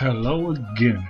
Hello again.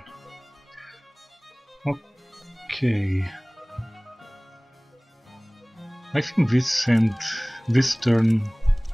Okay. I think this end, this turn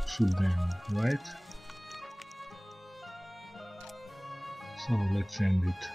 should end, right? So let's end it.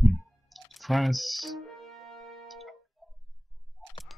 Hmm. France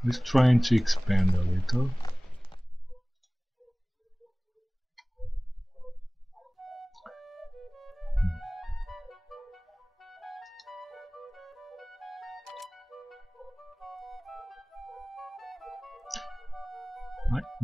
is trying to expand a little.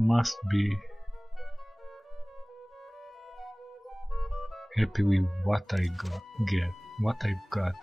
Must be happy with what I got get what I've got.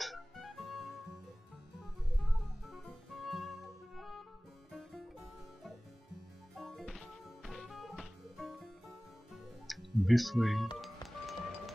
This way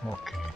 okay.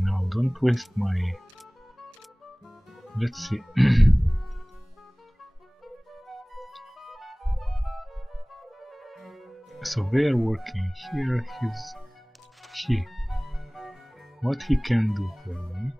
Now don't waste my let's see so we are working here he's he what he can do for me?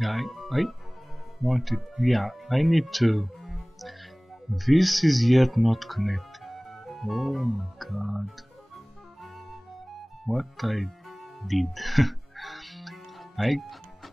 Yeah I, I wanted yeah I need to this is yet not connected. Oh my god. What I did? I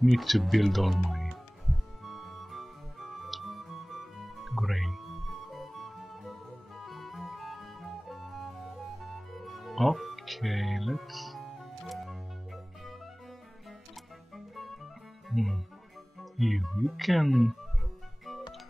need to build all my grain. Okay, let's. Hmm. You, you can.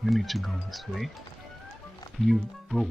You need to go this way. You go.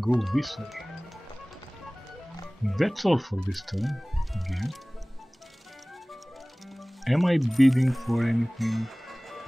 Go this way. That's all for this turn. Again. Am I bidding for anything?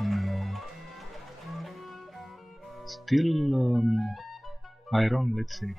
No. Still um, iron, let's see.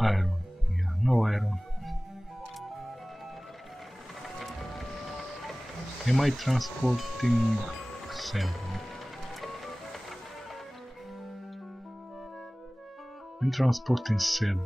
Iron, yeah, no iron. Am I transporting seven? I'm transporting seven,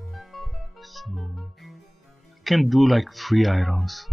so I can do like three irons.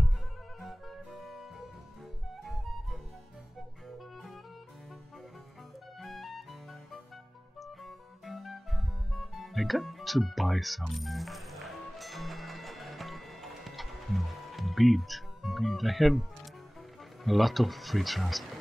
Got to buy some no, bead, bead. I have a lot of free transport,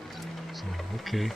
so okay.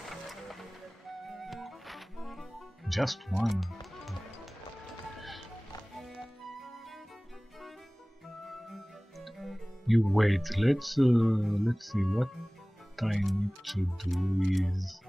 Just one. You wait. Let's uh, let's see what I need to do is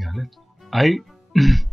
yeah. Let I.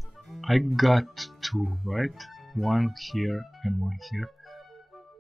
I got two, right? One here and one here.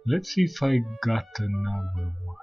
Let's see if I got another one.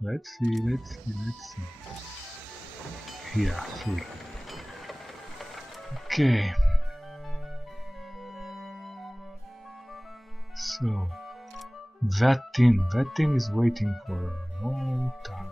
Let's see, let's see, let's see. Yeah, three. Okay. So, that thing, that thing is waiting for a long time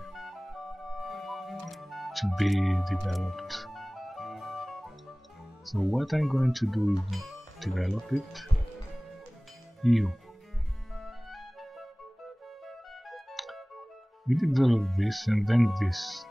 to be developed. So what I'm going to do is develop it. You. We develop this and then this.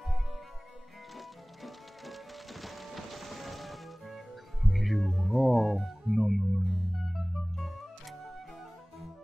You. Oh, no, no, no,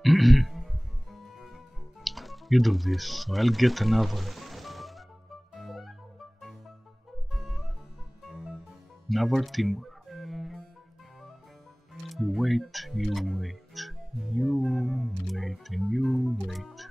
no, you do this, so I'll get another. Another timber. You wait, you wait, you wait, and you wait.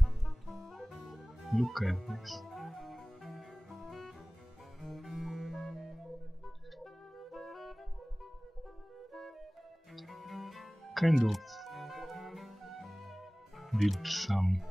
Look at this. Kind of did some.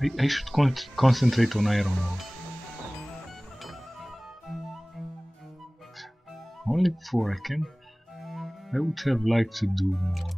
I, I should con concentrate on iron ore. Only four I can I would have liked to do more,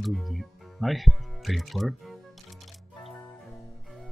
do the I have paper.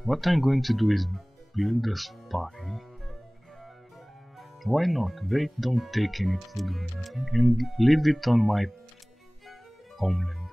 what I'm going to do is build a spy. Why not? They don't take any food or anything and leave it on my homeland.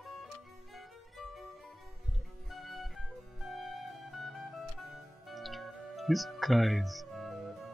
This guy's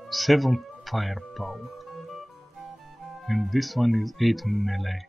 7 firepower and this one is 8 melee.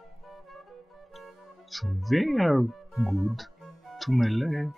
So they are good to melee.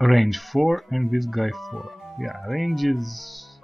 Range 4 and this guy 4. Yeah, range is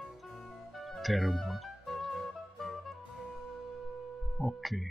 terrible. Okay.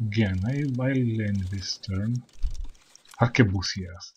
Again, I, I'll end this turn. Harquebusiers.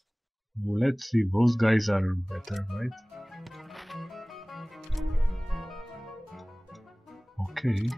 Well, let's see, those guys are better, right? Okay.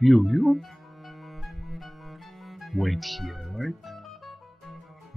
You, you? Wait here, right?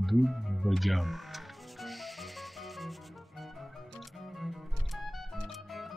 Do the job.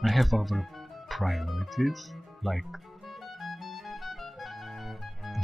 I have other priorities, like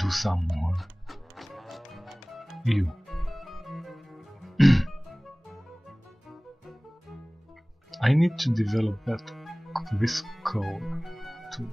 do some more. You. I need to develop that this code too.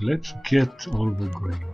Let's get all the grain.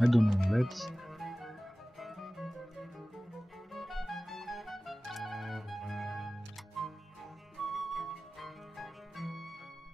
I don't know, let's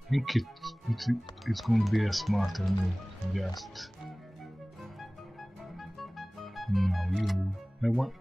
I think it, it's, it's going to be a smarter move just. No you I want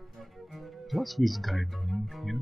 what's this guy doing here?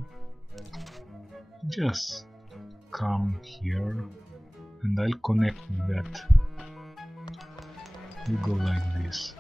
Just come here and I'll connect with that we go like this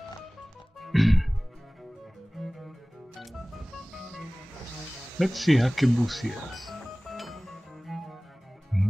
let's see Harquebusiers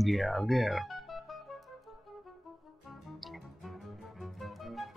yeah there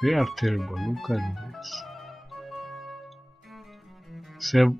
They are terrible, look at this. Sev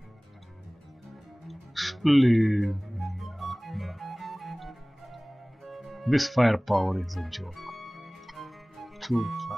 this firepower is a joke. Firepower.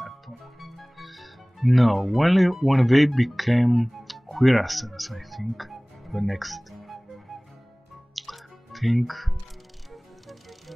No, only when they became cuirassiers, I think. The next thing.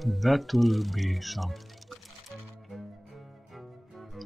that will be something.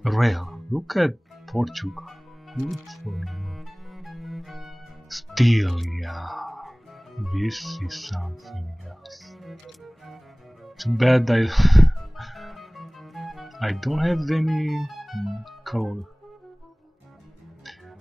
Real. Look at Portugal. Good for you. Still, yeah. This is something else. Too bad I I don't have any coal.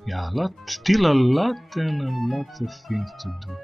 Yeah, a lot, still a lot and a lot of things to do.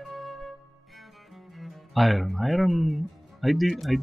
Iron, iron. I do, I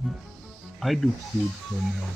I do food for now.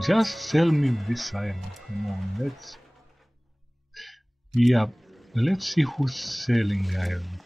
Just sell me this iron. Come on, let's. Yeah, let's see who's selling iron.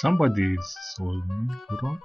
Somebody sold me. Huron?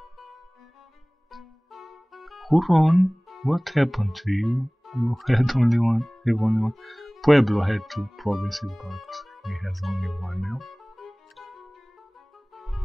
Huron? What happened to you? You had only one, have only one. Pueblo had two provinces, but he has only one now.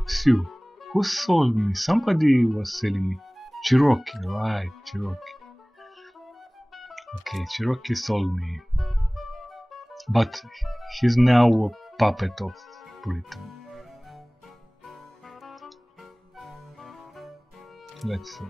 Sioux. Who sold me? Somebody was selling me. Cherokee, right, Cherokee. Okay, Cherokee sold me. But he's now a puppet of Britain. Let's see.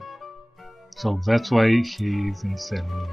So that's why he isn't selling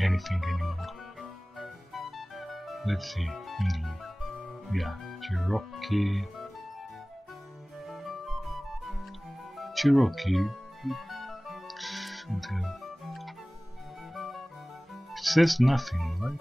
anything anymore. Let's see. England. Yeah, Cherokee. Cherokee. It says nothing, right?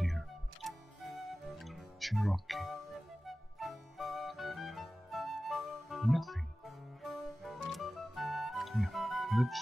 Here. Cherokee.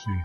See.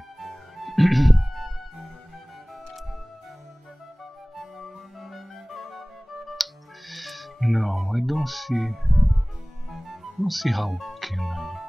no, I don't see. Don't see how can I.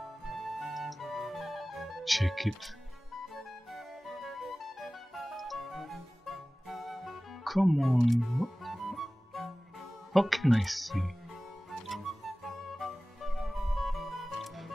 check it. Come on. How can I see?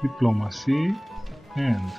Diplomacy and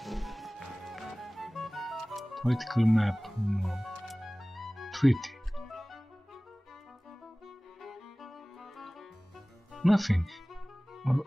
political map, no. Treaty. Nothing.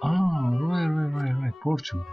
Ah, right, right, right, right. Portugal.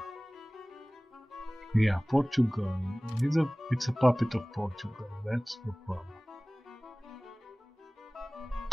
Yeah, Portugal. It's a, it's a puppet of Portugal. That's the problem.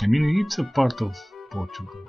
I mean, it's a part of Portugal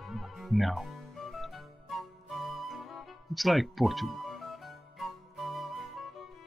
now. It's like Portugal.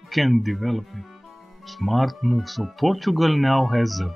You can develop it. Smart move. So Portugal now has a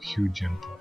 huge empire.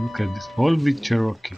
Look at this, all with Cherokee.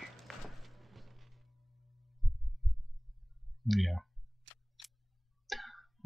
Yeah.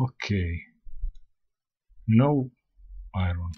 Okay. No iron.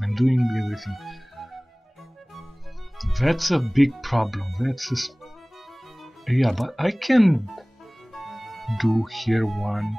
I'm doing everything. That's a big problem. That's a yeah, but I can do here one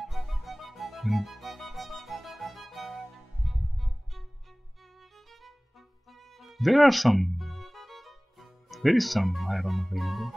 there are some there is some iron available.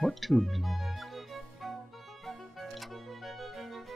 What to do?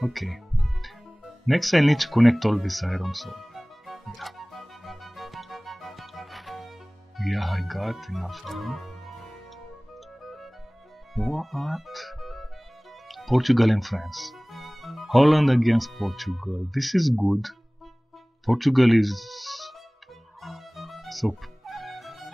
Okay. Next I need to connect all this iron so Yeah, I got enough iron. What? Portugal and France. Holland against Portugal. This is good. Portugal is so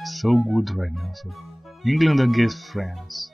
so good right now. So England against France.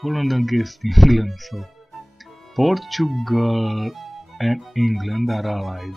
Holland against England. So Portugal and England are allied.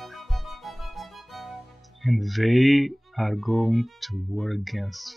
And they are going to war against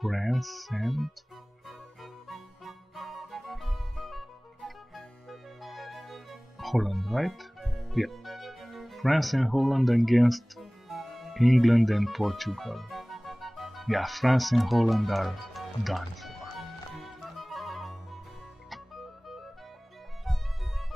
France and Holland, right? Yeah. France and Holland against England and Portugal. Yeah, France and Holland are done for.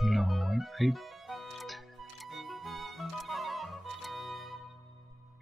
No, I,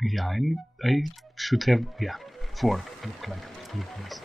yeah, I, I should have yeah four. Look like look this.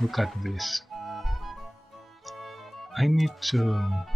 Look at this. I need to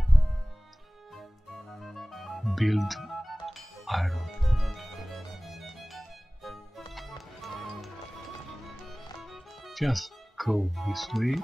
build iron. Just go this way.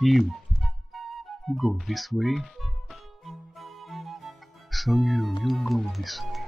You, you go this way. So you, you go this way.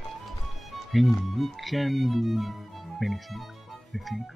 And you can do anything, I think.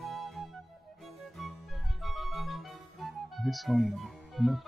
This one, no.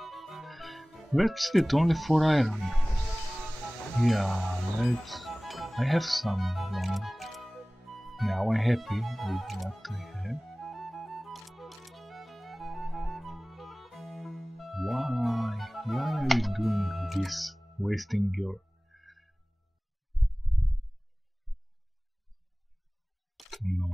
That's it, only for iron. Yeah, let's... I have some. Now I'm happy with what I have. Why? Why are you doing this? Wasting your...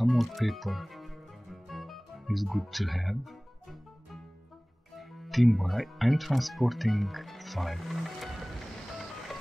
Some more paper is good to have timber. I'm transporting 5.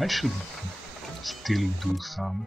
I should still do some.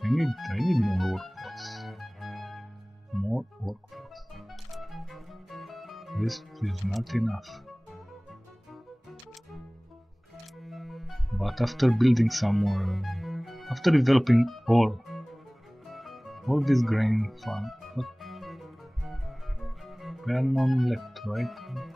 I need I need more workforce. More workforce. This is not enough. But after building some more, after developing all all this grain farm. What? None left, right?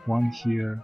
One here.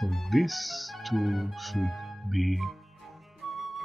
So this two should be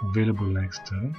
available next to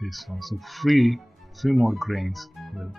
this one. So three, three more grains will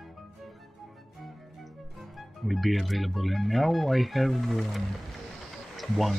will be available. And now I have um, one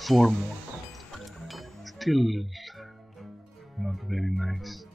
four more. Still not very nice.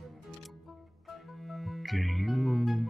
Okay, you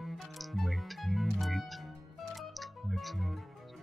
wait, you wait. Let's move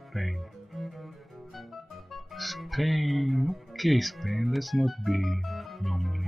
Spain. Spain, okay Spain, let's not be lonely.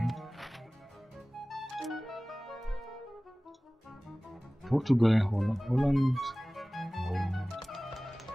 Portugal and Holland, Holland.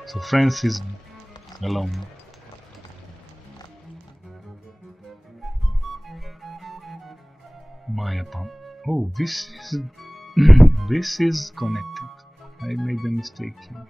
So France is alone. Oh, this is this is connected. I made a mistake here.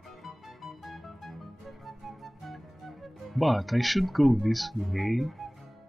But I should go this way.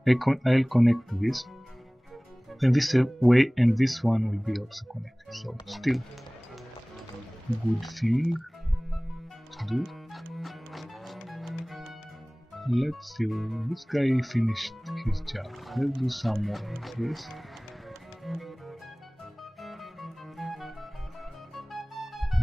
I con I'll connect this. And this uh, way and this one will be also connected. So still good thing to do. Let's see, this guy finished his job. Let's do some more of this.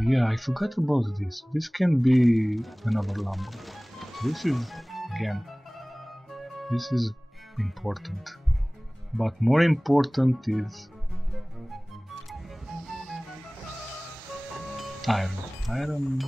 Yeah, I forgot about this. This can be another lumber. This is, again, this is important. But more important is iron. Iron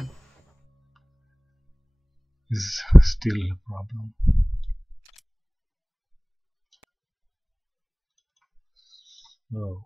is still a problem. So,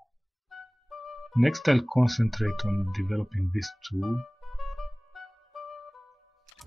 next I'll concentrate on developing these two.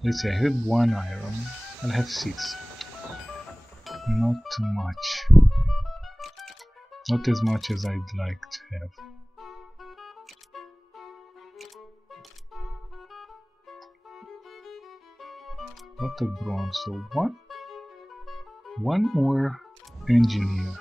Let's see, I have one iron, I'll have six. Not too much. Not as much as I'd like to have. lot of bronze so one one more engineer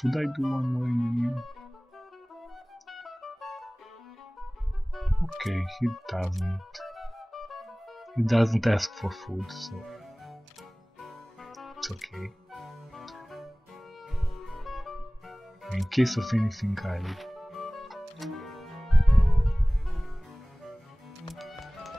should I do one more engineer okay he doesn't. He doesn't ask for food so it's okay. In case of anything I'll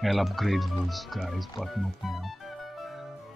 I'll upgrade those guys, but not now.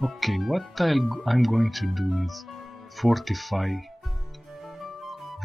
Okay, what I'll, I'm going to do is fortify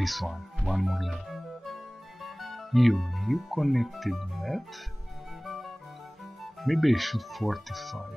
this one, one more level. You, you connected that. Maybe I should fortify.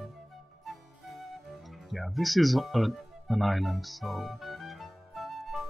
Yeah, this is a, an island, so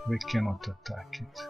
they cannot attack it.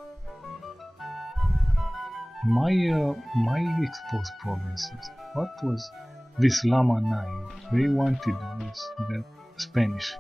My uh, my exposed provinces what was this Lama 9? They wanted this, the Spanish.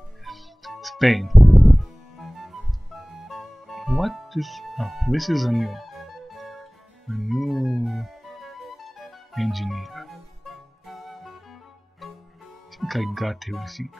Spain. What is... Oh, this is a new... A new... Engineer. I think I got everything.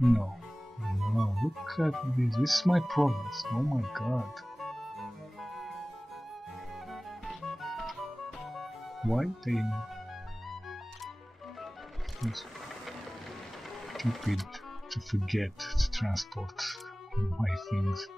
No. No, look at this. This is my province. Oh my god. Why they it's stupid to forget to transport my things.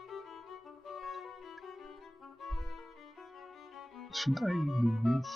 Should I do this?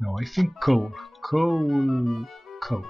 No, I think coal. Coal. Coal.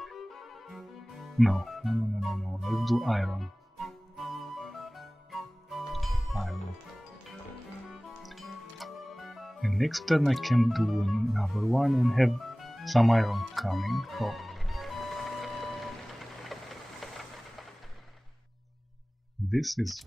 No, no, no, no, no. Let's do iron. Iron. And next turn I can do another one and have some iron coming. Oh. This is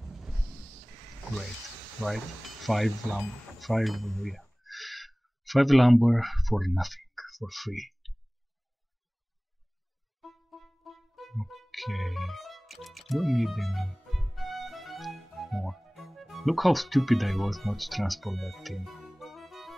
great, right? Five lumber, five, yeah. Five lumber for nothing, for free. Okay, don't need any more. Look how stupid I was not to transport that thing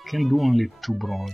can do only two bronze.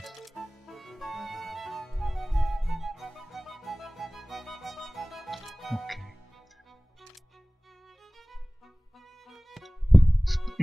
Okay.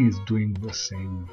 Is doing the same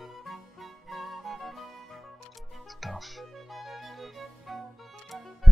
stuff.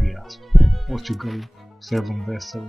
Yes. Portugal, seven vessel.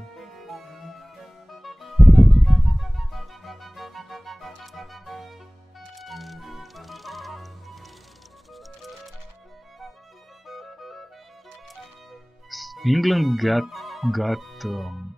England got got um,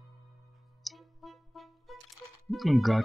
got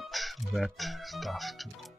that stuff too.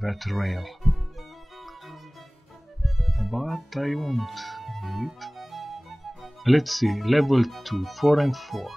That rail. but I won't wait. Let's see, level 2, 4 and 4.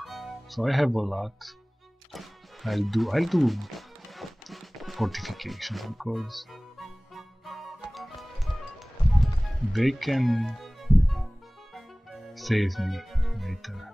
So I have a lot. I'll do I'll do fortifications because they can save me later.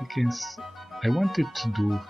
Because I can I wanted to do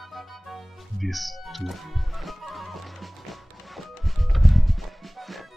this too.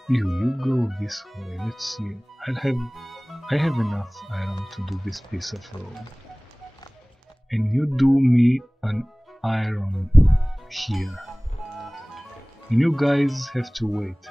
You, you go this way. Let's see. I'll have I have enough iron to do this piece of road. And you do me an iron here. And you guys have to wait.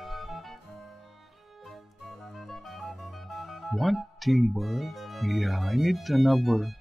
One timber. Yeah, I need another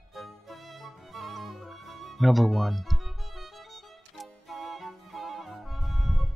another one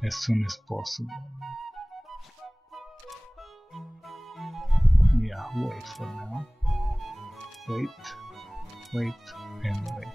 as soon as possible. Yeah, wait for now. Wait, wait, and wait.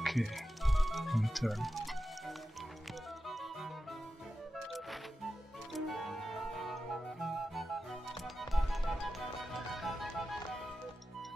Okay, and turn.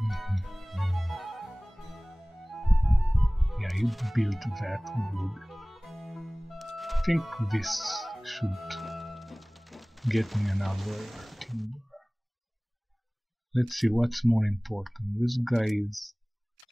Mhm. Yeah, you built that good. I think this should get me another timber. Let's see what's more important. This guy is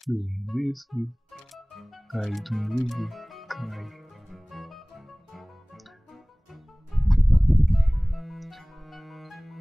doing this, this guy is doing this, this guy.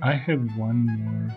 I have one more.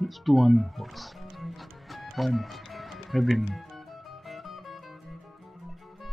Let's do one horse. Why not? Having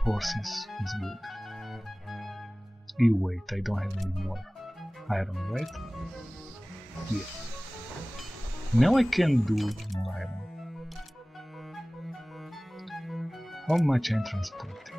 horses is good. You wait, I don't have any more iron, right? Yeah. Now I can do more iron. How much I'm transporting?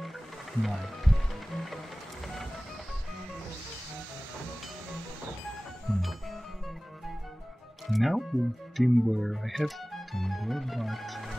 Nine. Hmm. Now timber, I have timber, but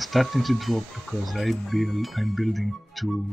starting to drop because I build I'm building two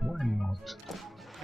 why not?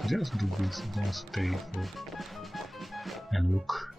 Just do this don't stay for and look.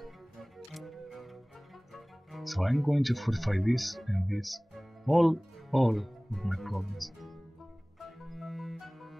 So I'm going to fortify this and this all all of my province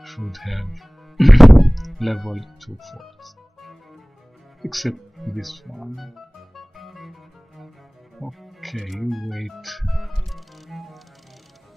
should have level 2 forts except this one okay wait.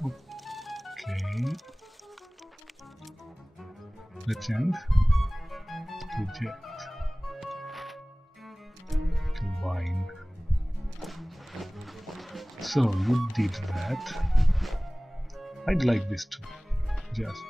Okay. Let's end. Reject to bind so you did that. I'd like this too just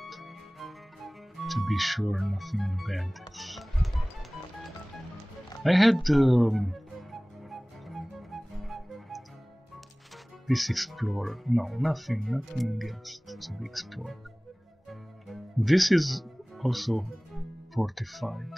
to be sure nothing bad. I had um, this explorer. No, nothing, nothing else to be explored. This is also fortified.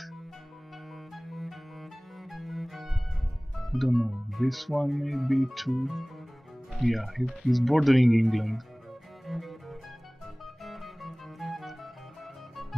I don't know, this one may be too... Yeah, it is bordering England.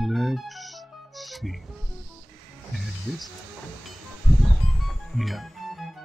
Let's see. This. Yeah.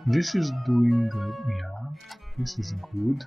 This is doing good. Yeah. This is good.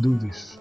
Do this.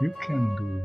You can do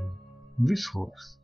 this horse.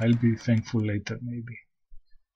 I'll be thankful later maybe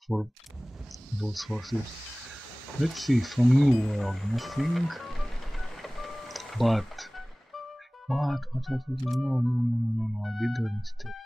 for those horses. Let's see, from New World, nothing. But what? What? What? what no, no, no, no, no! I did a mistake.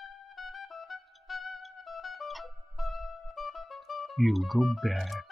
You go back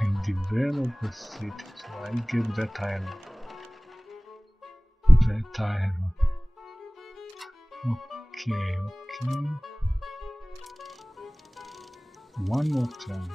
and develop a city. So I get that iron. That iron. Okay, okay. One more turn.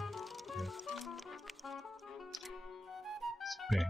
Yeah.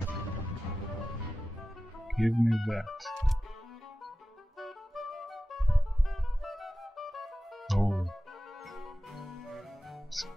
Give me that.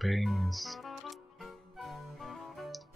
Spain is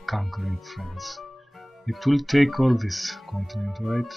conquering France. It will take all this continent, right?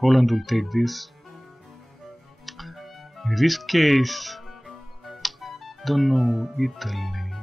Holland will take this. In this case, don't know Italy.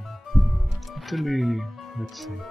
Italy, let's see.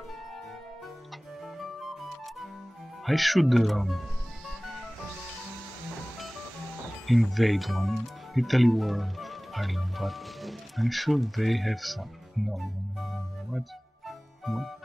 I should um, invade one Italy war island, but I'm sure they have some. No, what? What?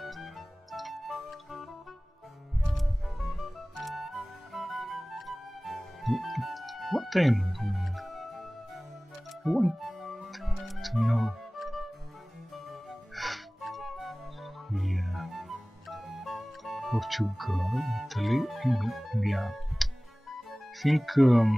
What am I doing? I want to know. Yeah. Portugal, Italy, England. Yeah. I think um,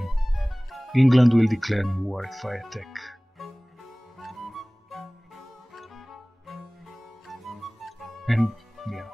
England will declare war if I attack. And yeah.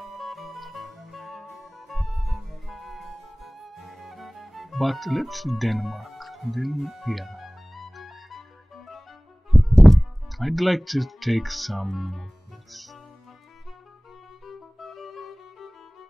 But let's Denmark. Then yeah. I'd like to take some.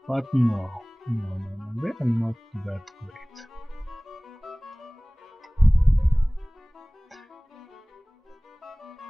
But no, no, no, no, they are not that great.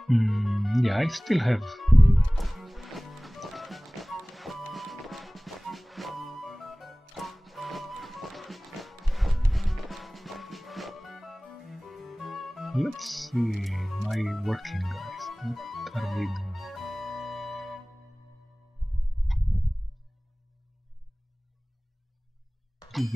Mm, yeah, I still have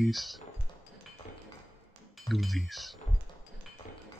this. Do this.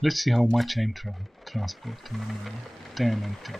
Let's see how much I'm tra transporting. 10 and 10.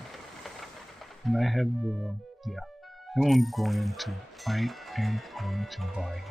And I have, uh, yeah. I won't go into, I am going to buy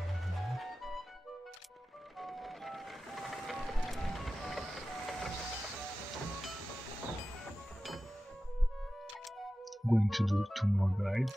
going to do two more guys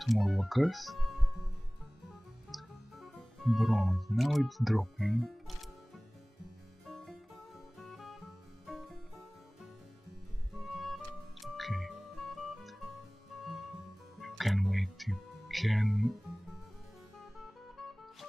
two more workers bronze now it's dropping okay you can wait you can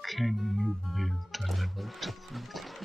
can you build a level 240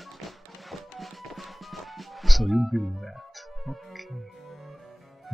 so you build that. Okay.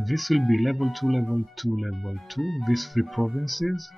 This will be level 2 level 2 level 2 these three provinces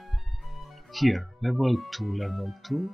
here. Level 2 level 2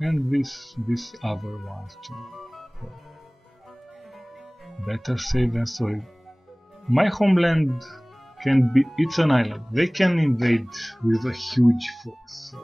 and this this other ones too. Better safe than sorry. My homeland can be it's an island. They can invade with a huge force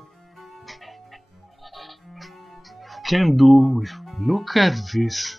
can do look at this.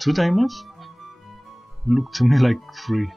Two diamonds? Look to me like three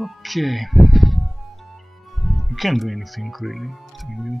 okay. You can't do anything really. You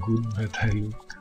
good that I looked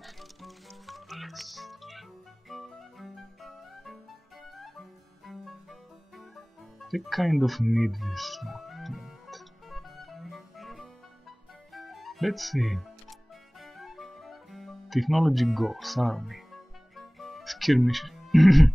they kind of need this let's see. Technology goals army. Skirmish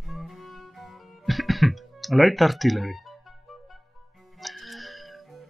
light artillery.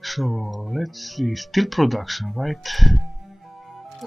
So let's see. Steel production right?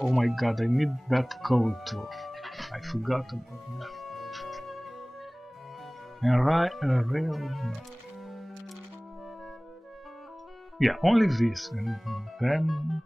Oh my god I need that code too. I forgot about that. And right uh, rail yeah only this and then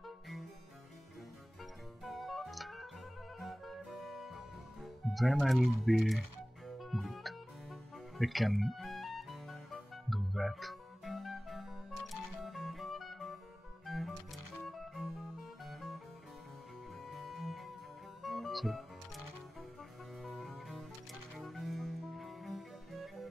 then I'll be good. I can that. So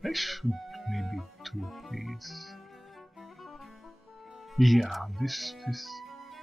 I should maybe do this. Yeah, this this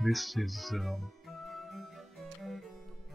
this is um,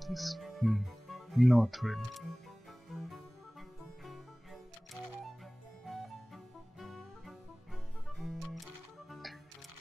this. Hmm. Not really.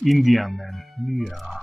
Indiaman, yeah.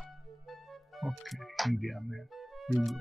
Okay, Indiaman. You go.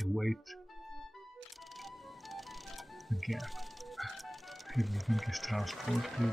You wait. again. Everything is transported.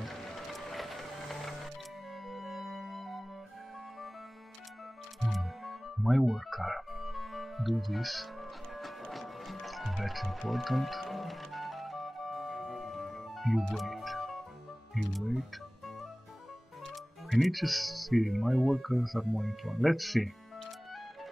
Hmm. My worker do this. That's important. You wait. You wait. I need to see. My workers are more important. Let's see.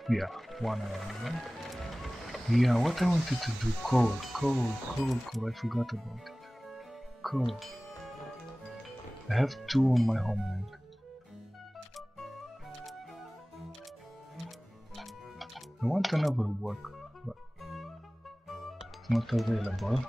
Yeah, one hour. Yeah, what I wanted to do, coal, coal, coal, coal, I forgot about it. Coal. I have two on my homeland. I want another work, but it's not available.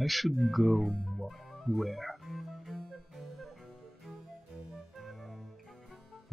I should go where?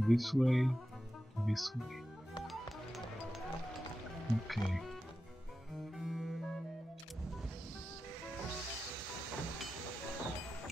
This way, this way. Okay.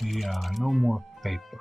Yeah, no more paper.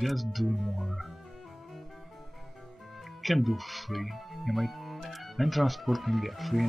Just do more. Can do free. Am I? I'm transporting yeah, free free.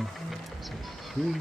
So free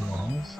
bronze.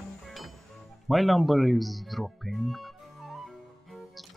My lumber is dropping,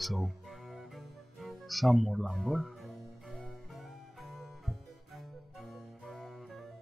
so some more lumber.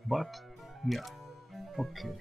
But yeah, okay.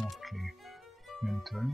Okay, enter.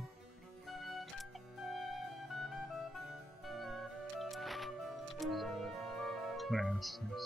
Francis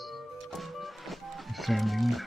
defending.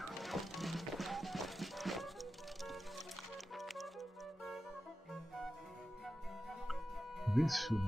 This should be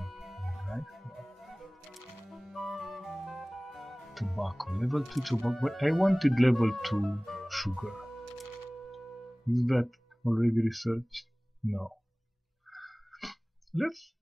right. Tobacco, level 2 tobacco, but I wanted level 2 sugar. Is that already researched? No. Let's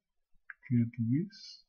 get. This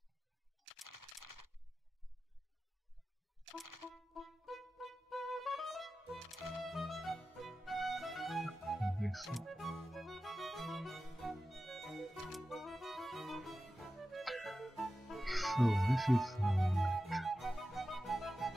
Uh,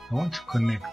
I want to connect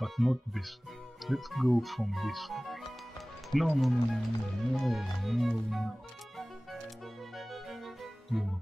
but not this way. Let's go from this way. No, no, no, no, no, no, no, no. You.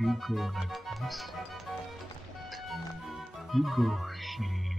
You go like this. You go here.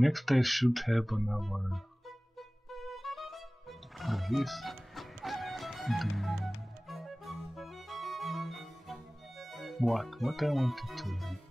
Next I should have another this do what? What I wanted to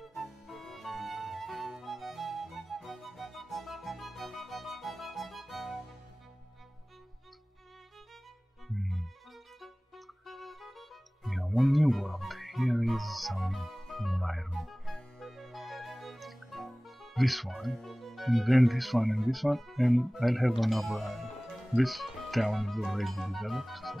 then this one and this one, and I'll have another iron. This town is already developed, so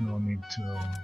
no need to um,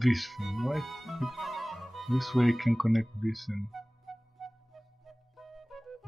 this thing, right? This way I can connect this and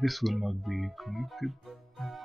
this will not be connected,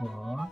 but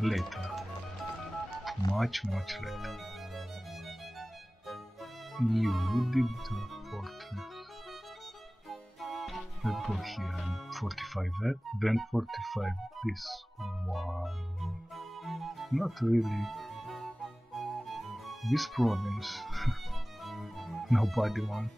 later, much much later. You did the. Let's go here and 45 that, then 45 this one. Not really. This province. Nobody wants.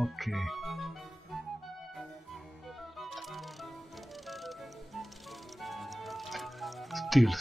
Okay. Still,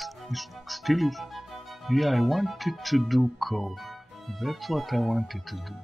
still, is yeah, I wanted to do coal. That's what I wanted to do.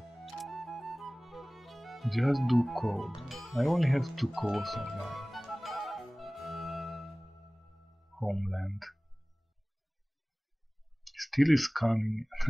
Just do coal. I only have two coals on my homeland. Still is coming.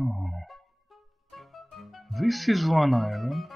oh. This is one iron.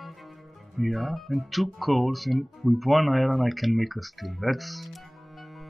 Yeah, and two coals, and with one iron I can make a steel. That's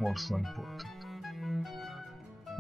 also important.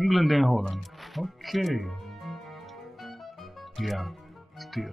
England and Holland. Okay. Yeah, still.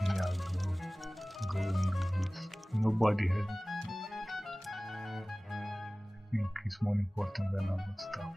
Yeah, go, go. Nobody has. I think it's more important than other stuff.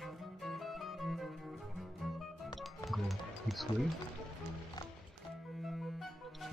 Go this way.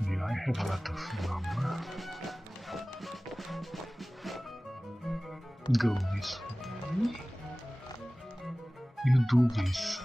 Yeah, I have a lot of lumber. Go this way. You do this.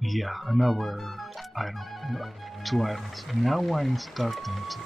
Yeah, another iron. Two irons. Now I'm starting to.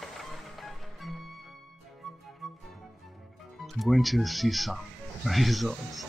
I'm going to see some results.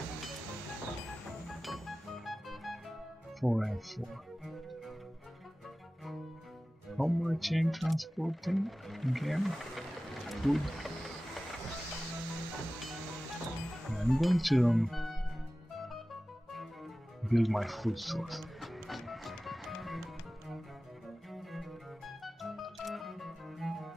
4 and 4. How much I'm transporting again? Food. I'm going to um, build my food source.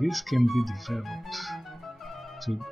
This can be developed to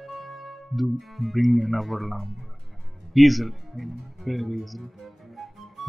do bring another lumber easily, very easily.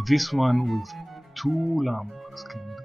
This one with two lumbers can do.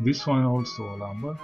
This one also a lumber.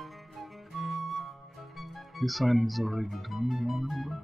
This one is already doing one lumber.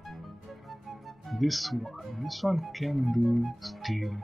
This one, this one can do steel.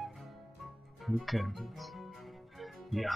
Look at this. Yeah.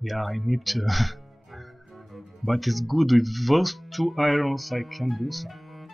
Yeah, I need to. but it's good with those two irons I can do some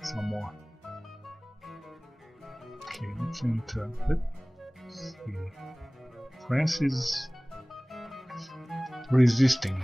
some more. Okay, let's enter. Let's see. France is resisting.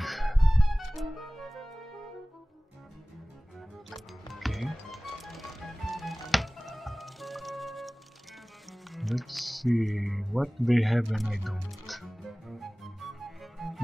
See what they have and I don't.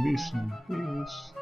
This and this.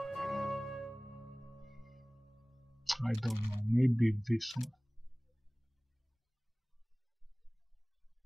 I don't know, maybe this one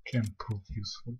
can prove useful.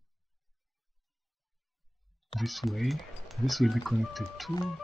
This way, this will be connected to you.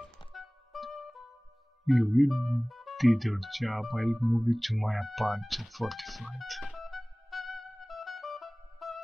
You did your job. I'll move it to my apartment fortified.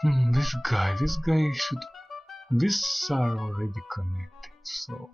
Hmm, this guy, this guy should. These are already connected, so.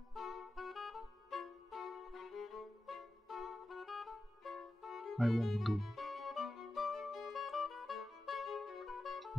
I won't do.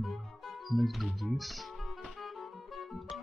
No. Let's do this.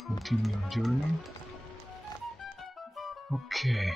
Continue your journey. Okay.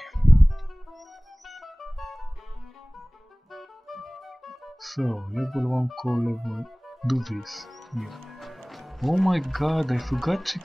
So, level 1 core level. Do this. Oh my god, I forgot to.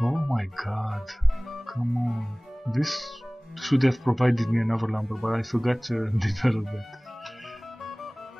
Oh my god. Come on. This should have provided me another lumber, but I forgot to develop it.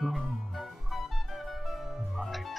Oh. Right.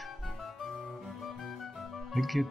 I get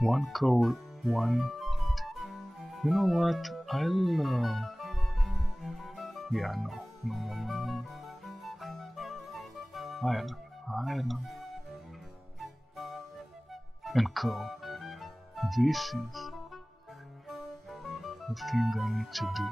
one coal, one. You know what? I'll. Uh... Yeah, no, no, no. Iron. Iron. And coal. This is the thing I need to do.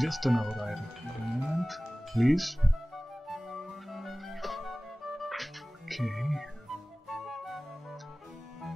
Just another iron. moment, please. Okay.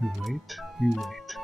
You wait, you wait.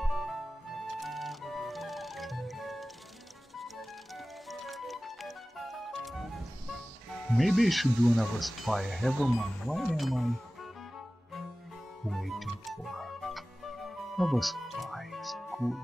Maybe I should do another spy. I have a mind. Why am I waiting for? Another spy is good.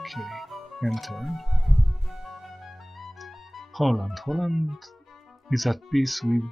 Okay, enter. Holland. Holland is at peace with.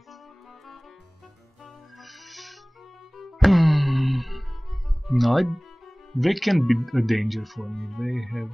Hmm. no, they can be a danger for me. They have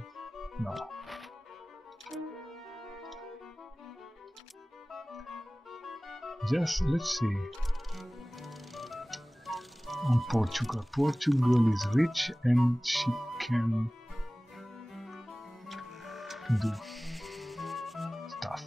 no. Just let's see. On Portugal. Portugal is rich and she can do stuff.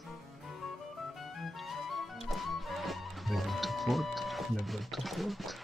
fort, level to fort,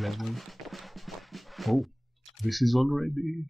level. Oh, this is already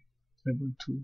level 2.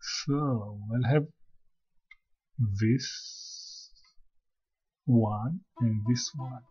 So I'll have this one and this one.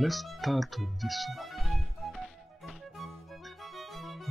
Let's start with this one.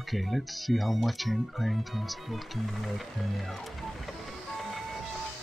Okay, let's see how much I'm, I'm transporting right now.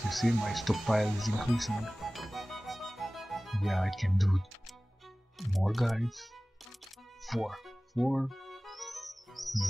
You see my stockpile is increasing. Yeah, I can do more guys. Four. Four.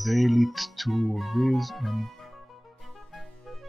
They lead two of these and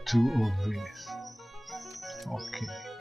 two of these. Okay.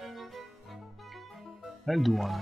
I'll do one.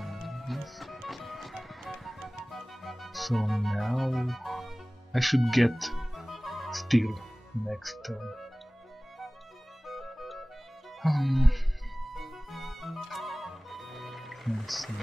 So now I should get steel next turn. Um, let's see.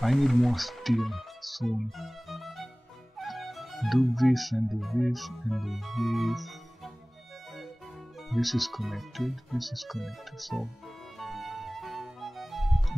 I need more steel soon. Do this and do this and do this. This is connected. This is connected. So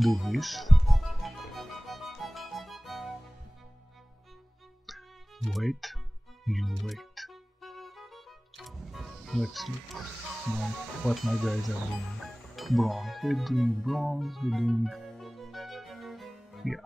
do this. Wait. You wait. Let's see what my guys are doing. Bronze. They're doing bronze. They're doing. Yeah.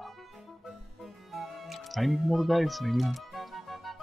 I need more guys. I need.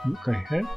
Look, I have.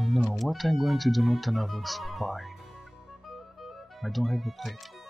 No, what I'm going to do, not another spy. I don't have a plate.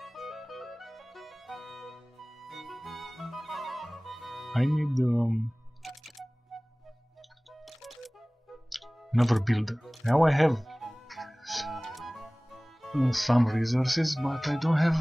I need um, another builder. Now I have uh, some resources, but I don't have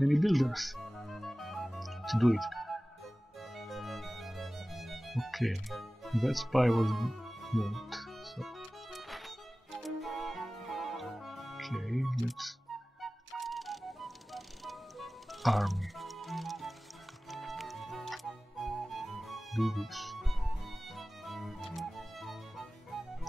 any builders to do it. Okay, that spy was moved. So. Okay, let's army.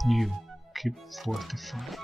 You keep fortifying.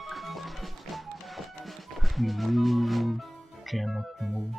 You cannot move.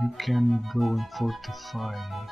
You can go and fortify.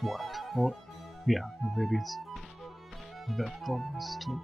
What? Oh, yeah, there is that promise too.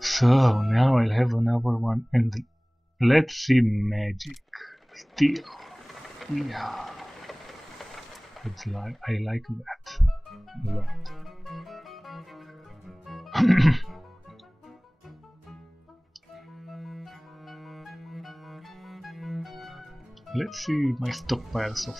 So now I'll have another one and let's see magic. Steel. Yeah. It's like I like that a lot. Let's see my stockpiles of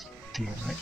right?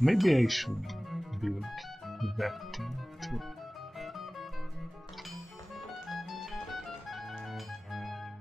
Maybe I should build that thing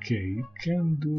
Okay, you can do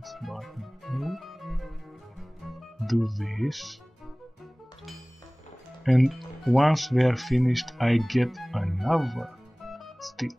this button. Do this. And once they are finished, I get another Still.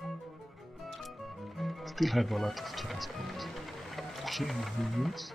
Still have a lot of transport. Okay, do this.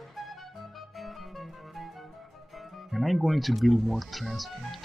And I'm going to build more transport.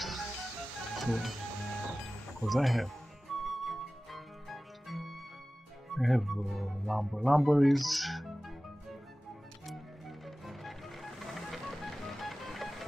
Because I have I have uh, lumber. Lumber is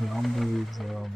lumber is um,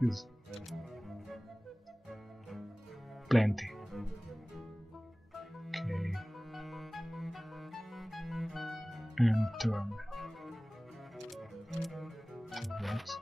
is plenty. Okay, and turn. That's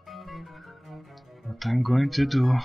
what I'm going to do.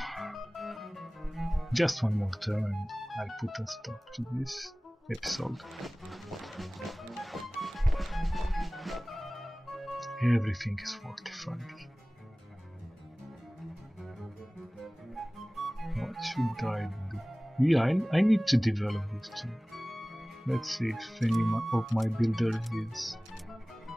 Just one more turn I'll put a stop to this episode. Everything is fortified. What should I do? Yeah, I, I need to develop this too. Let's see if any of my builders is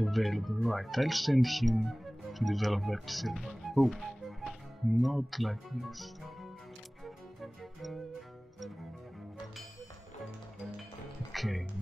available. Right, I'll send him to develop that silver. Oh, not like this.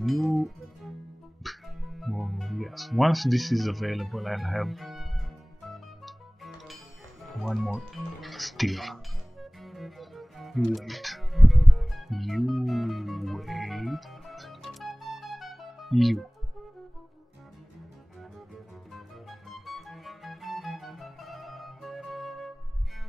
You... Oh, yes, once this is available I'll have one more steel. Wait. You wait. You.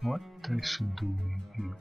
What I should do with you?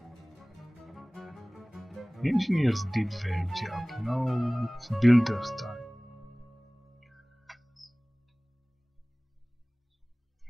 Engineers did their job, now it's builders time.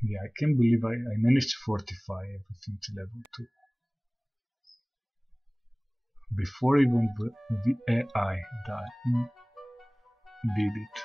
Yeah, I can't believe I, I managed to fortify everything to level 2. Before even the, the AI died, hmm, did it.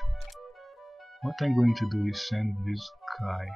What I'm going to do is send this guy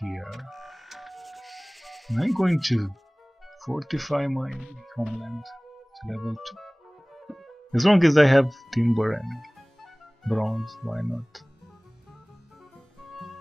here. And I'm going to fortify my homeland level 2. As long as I have timber and bronze, why not?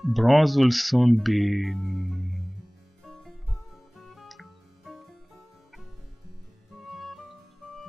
Bronze will soon be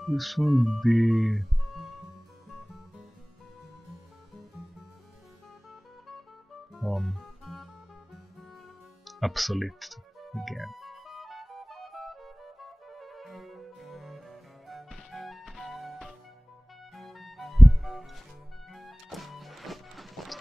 will soon be um obsolete again.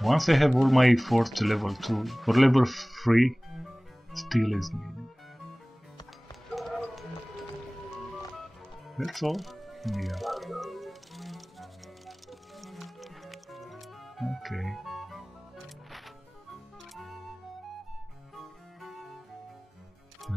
Once I have all my force to level 2, for level 3, steel is needed. That's all? Yeah. Okay.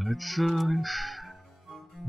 Let's uh,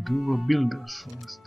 do a builders first.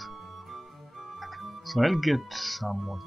So I'll get some more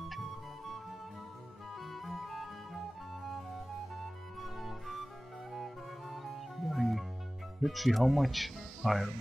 Let's see how much iron.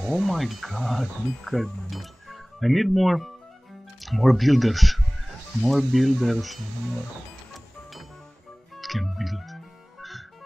Oh my god, look at this. I need more more builders. More builders. More. Can build.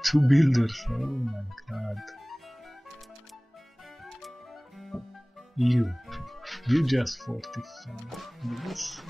Two builders. Oh my god. You. You just 45. Yes.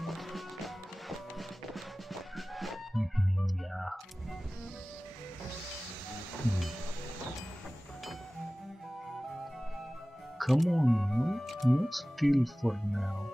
Come on, no, no steel for now.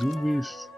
Do this.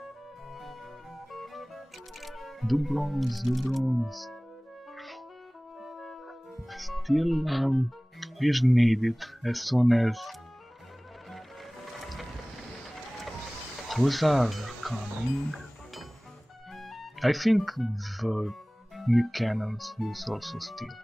Do bronze, do bronze. Still um, is needed as soon as hussars are coming. I think the new cannons use also steel.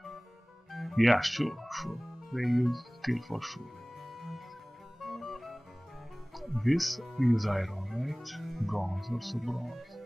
Yeah, sure, sure. They use steel for sure. This is iron, right? Bronze, also bronze.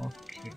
Okay.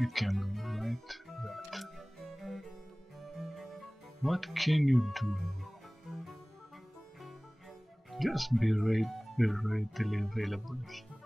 You can right that. What can you do? Just be readily available. One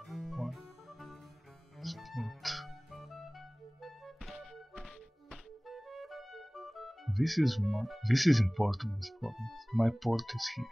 this is my, this is important this problem. My port is here.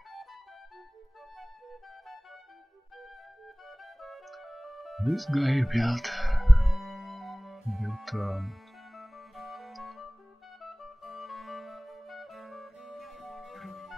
This guy built built um,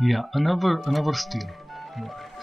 yeah another another steel right.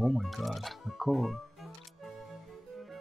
Oh my god, the core.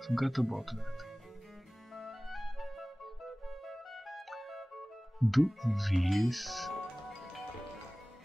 Forgot about that. Do this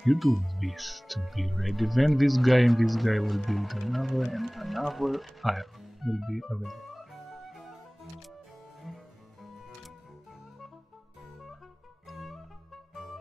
you do this to be ready. Then this guy and this guy will build another and another iron will be available.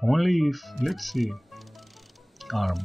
Only if let's see. Arm.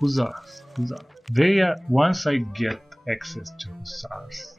Hussars hussars they are once I get access to hussars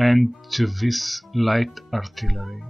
and to this light artillery.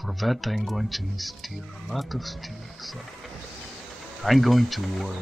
For that I'm going to need steel, a lot of steel, so I'm going to war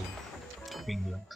England.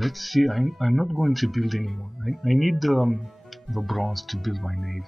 Let's see, I'm, I'm not going to build anymore. I, I need um, the bronze to build my navy.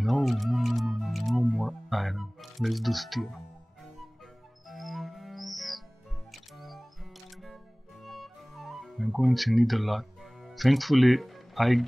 No, no, no, no, no more iron. Let's do steel. I'm going to need a lot. Thankfully, I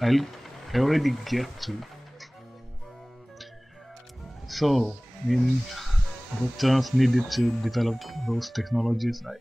I I already get to. So in turns needed to develop those technologies, I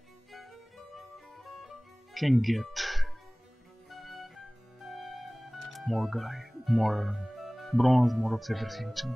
can get more guy, more bronze, more of everything too.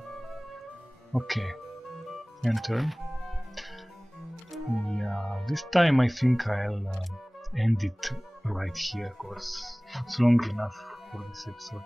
Okay, enter. Yeah, this time I think I'll uh, end it right here because it's long enough for this episode.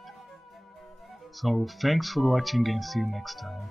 So thanks for watching and see you next time.